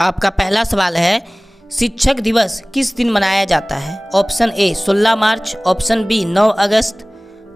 आपका पहला सवाल है, शिक्षक दिवस किस दिन मनाया जाता है? ऑप्शन ए 16 मार्च, ऑप्शन बी 9 अगस्त,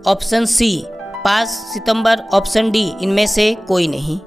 ऑप्शन सी 5 सितंबर, ऑप्शन डी इनमें से कोई नहीं।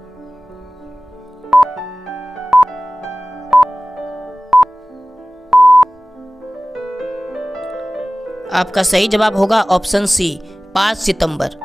आपका सही जवाब होगा ऑप्शन सी 5 सितंबर।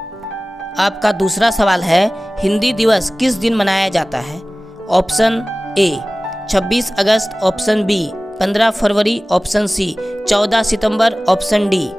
आपका दूसरा सवाल है, हिंदी दिवस किस दिन मनाया जाता है? ऑप्शन ए 26 अगस्त ऑप्शन बी 15 फरवरी ऑप्शन सी 14 सितंबर ऑप्शन डी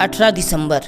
18 दिसंबर।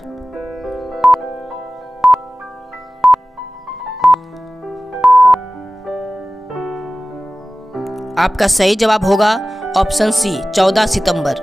आपका सही जवाब होगा ऑप्शन सी 14 सितंबर।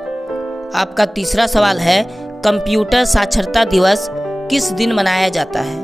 आपका तीसरा सवाल है, कंप्यूटर साक्षरता दिवस किस दिन मनाया जाता है?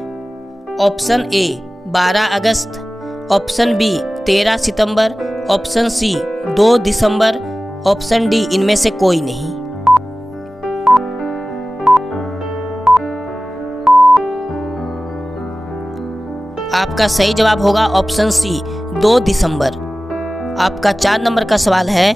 ऑप्शन ए 12 अगस्त ऑप्शन बी 13 सितंबर ऑप्शन सी 2 दिसंबर। ऑप्शन डी, इनमें से कोई नहीं। आपका सही जवाब होगा ऑप्शन सी 2 दिसंबर। आपका चार नंबर का सवाल है,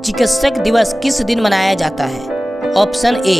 चिकित्सक दिवस किस दिन मनाया जाता है? ऑप्शन ए,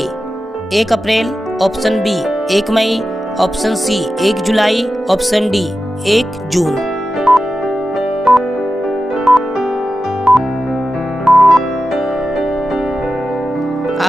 एक अप्रैल। ऑप्शन बी, एक मई। ऑप्शन सी, एक जुलाई। ऑप्शन डी, एक जून।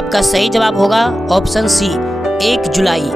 आपका सही जवाब होगा ऑप्शन सी, एक जुलाई।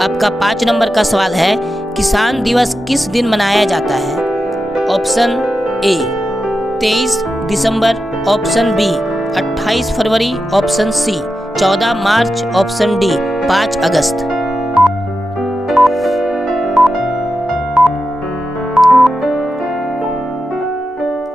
आपका पाँच नंबर का सवाल है, किसान दिवस किस दिन मनाया जाता है? ऑप्शन ए, तेईस दिसंबर। ऑप्शन बी 28 फरवरी। ऑप्शन सी 14 मार्च। ऑप्शन डी 5 अगस्त।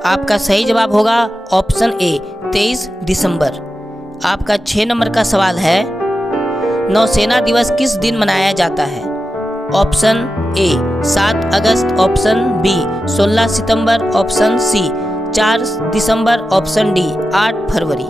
आपका सही जवाब होगा ऑप्शन ए 23 दिसंबर। आपका छः नंबर का सवाल है, नौसेना दिवस किस दिन मनाया जाता है? ऑप्शन ए, सात अगस्त, ऑप्शन बी 16 सितंबर, ऑप्शन सी, चार दिसंबर, ऑप्शन डी, आठ फरवरी।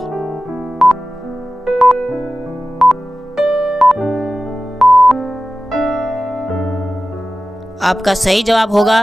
आपका सही जवाब होगा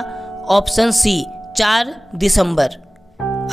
ऑप्शन सी, चार दिसंबर।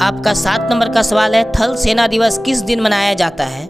आपका सात नंबर का सवाल है, थल सेना दिवस किस दिन मनाया जाता है?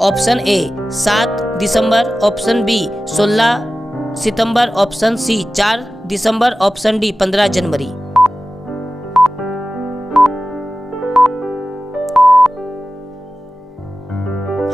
ऑप्शन ए, सात दिसंबर, ऑप्शन बी 16 सितंबर, ऑप्शन सी, चार दिसंबर, ऑप्शन डी 15 जनवरी।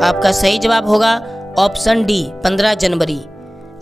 आपका सही जवाब होगा, ऑप्शन डी 15 जनवरी।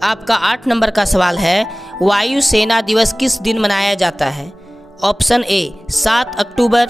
आपका आठ नंबर का सवाल है, वायु सेना दिवस किस दिन मनाया जाता है? ऑप्शन ए 7 अक्टूबर।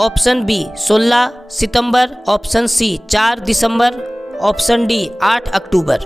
ऑप्शन बी 16 सितंबर। ऑप्शन सी 4 दिसंबर। ऑप्शन डी 8 अक्टूबर।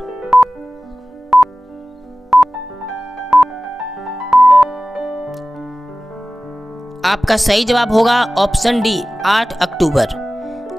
आपका सही जवाब होगा ऑप्शन डी 8 अक्टूबर।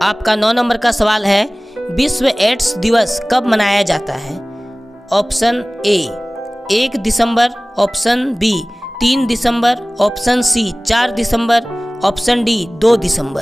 आपका नौ नंबर का सवाल है, विश्व एड्स दिवस कब मनाया जाता है? ऑप्शन ए, एक दिसंबर। ऑप्शन बी तीन दिसंबर, ऑप्शन सी चार दिसंबर, ऑप्शन डी दो दिसंबर।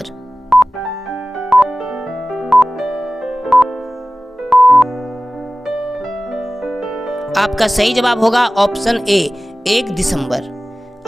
आपका सही जवाब होगा ऑप्शन ए, एक दिसंबर।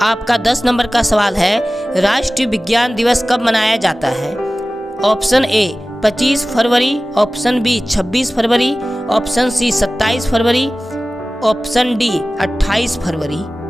आपका दस नंबर का सवाल है, राष्ट्रीय विज्ञान दिवस कब मनाया जाता है? ऑप्शन ए 25 फरवरी, ऑप्शन बी 26 फरवरी, ऑप्शन सी 27 फरवरी, ऑप्शन डी 28 फरवरी।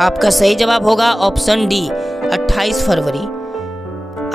आपका सही जवाब होगा ऑप्शन डी 28 फरवरी।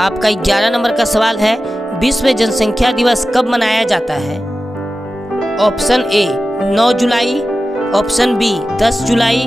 आपका 11 नंबर का सवाल है, विश्व जनसंख्या दिवस कब मनाया जाता है? ऑप्शन ए 9 जुलाई। ऑप्शन बी 10 जुलाई।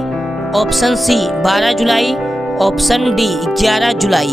ऑप्शन सी 12 जुलाई। ऑप्शन डी 11 जुलाई।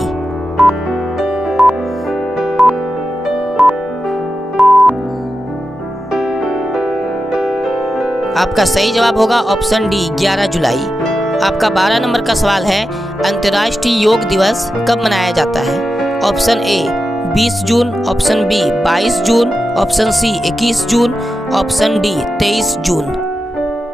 आपका सही जवाब होगा ऑप्शन डी 11 जुलाई। आपका 12 नंबर का सवाल है, अंतर्राष्ट्रीय योग दिवस कब मनाया जाता है? ऑप्शन ए 20 जून, ऑप्शन बी 22 जून, ऑप्शन सी 21 जून, ऑप्शन डी 23 जून।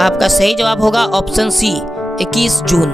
आपका सही जवाब होगा ऑप्शन सी 21 जून।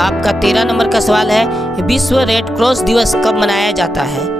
आपका तेरह नंबर का सवाल है, विश्व रेड क्रॉस दिवस कब मनाया जाता है?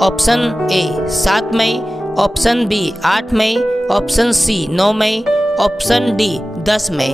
ऑप्शन ए, सात मई, ऑप्शन बी, आठ मई, ऑप्शन सी, नौ मई, ऑप्शन डी, दस मई।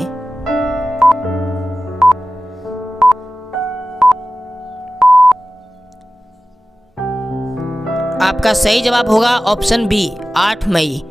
आपका सही जवाब होगा ऑप्शन बी, आठ मई।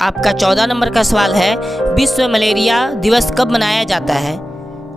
आपका चौदह नंबर का सवाल है, विश्व मलेरिया दिवस कब मनाया जाता है?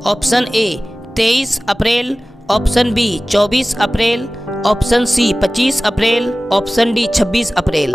ऑप्शन ए, तेईस अप्रैल, ऑप्शन बी, चौबीस अप्रैल ऑप्शन सी, पच्चीस अप्रैल, ऑप्शन डी, छब्बीस अप्रैल।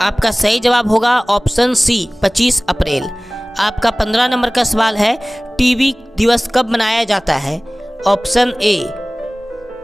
आपका सही जवाब होगा ऑप्शन सी 25 अप्रैल। आपका 15 नंबर का सवाल है, टीवी दिवस कब मनाया जाता है? ऑप्शन ए,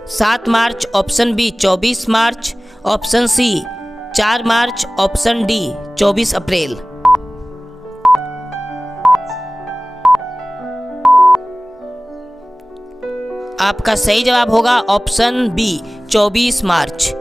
सात मार्च, ऑप्शन बी 24 मार्च, ऑप्शन सी, चार मार्च, ऑप्शन डी 24 अप्रैल। आपका सही जवाब होगा ऑप्शन बी 24 मार्च।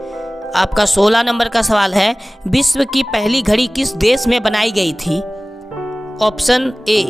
आपका 16 नंबर का सवाल है, विश्व की पहली घड़ी किस देश में बनाई गई थी? Option A,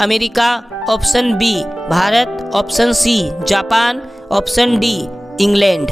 America. Option B, Bharat. Option C, Japan. Option D, England.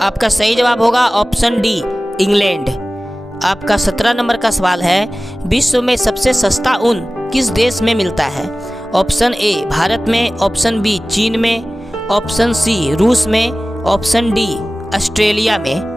आपका सही जवाब होगा ऑप्शन डी, इंग्लैंड। आपका सत्रह नंबर का सवाल है, विश्व में सबसे सस्ता ऊन किस देश में मिलता है? ऑप्शन ए, भारत में, ऑप्शन बी, चीन में, ऑप्शन सी, रूस में, ऑप्शन डी, ऑस्ट्रेलिया में।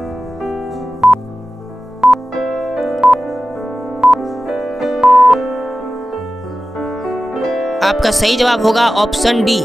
आपका सही जवाब होगा ऑप्शन डी,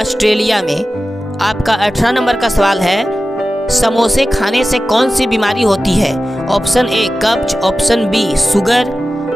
ऑस्ट्रेलिया में। आपका अठारह नंबर का सवाल है समोसे खाने से कौन सी बीमारी होती है? ऑप्शन ए, कब्ज, option B, sugar,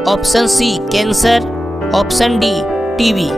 option C, cancer, option D TV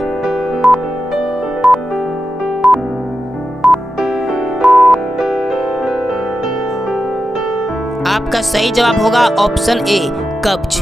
आपका सही जवाब होगा ऑप्शन ए, कब्ज।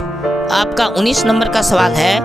आपका 19 नंबर का सवाल है,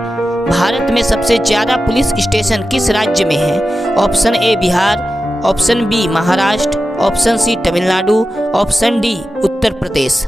भारत में सबसे ज़्यादा पुलिस स्टेशन किस राज्य में है? Option A, Bihar, option B, Maharashtra option C Tamil Nadu, option D Uttar Pradesh.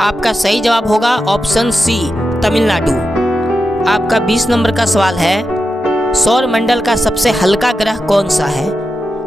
आपका सही जवाब होगा ऑप्शन सी तमिलनाडु। आपका 20 नंबर का सवाल है, सौर मंडल का सबसे हल्का ग्रह कौन सा है?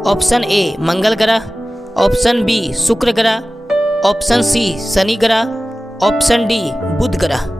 ऑप्शन ए मंगल ग्रह, ऑप्शन बी शुक्र ग्रह, ऑप्शन सी शनि ग्रह, ऑप्शन डी बुध ग्रह।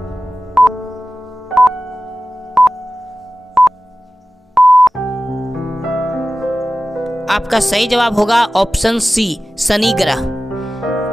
आपका सही जवाब होगा ऑप्शन सी, शनि ग्रह।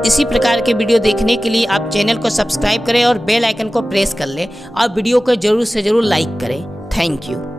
इसी प्रकार के वीडियो देखने के लिए आप चैनल को सब्सक्राइब करें और बेल आइकन को प्रेस कर लें और वीडियो को ज़रूर से ज़रूर लाइक करें। Thank you.